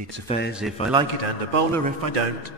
It's a if I like it and a bowler if I don't.